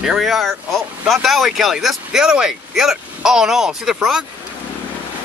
Here we are. Oh, not that way, Kelly. This, the other way. The other. Oh no, see the frog?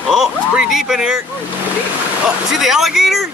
Oh, it's pretty deep in here. Oh, see the alligator?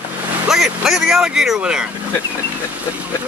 Look at, look at the alligator over there.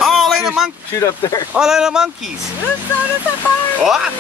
Oh, look at the monk. Shoot up there. Oh, look at the monkeys. What?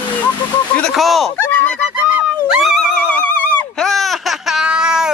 Do the call.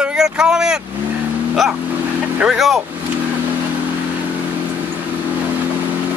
We're gonna call him in. Oh, here we go.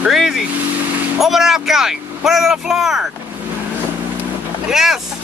Crazy. Open it up, Kelly. Put it on the floor. Yes.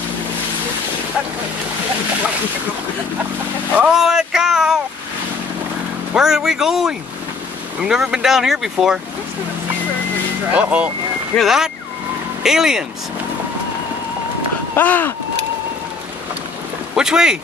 Oh, let go. Where are we going? We've never been down here before. Uh oh. Hear that? Aliens. Ah. Which way?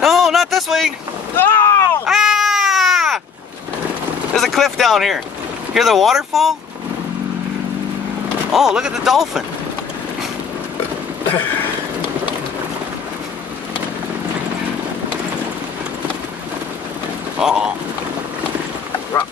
No, not this way. Oh! Ah! There's a cliff down here. Hear the waterfall? Oh, look at the dolphin. Uh-oh. Rock.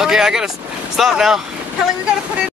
Okay, I gotta stop now. Kelly, we gotta put it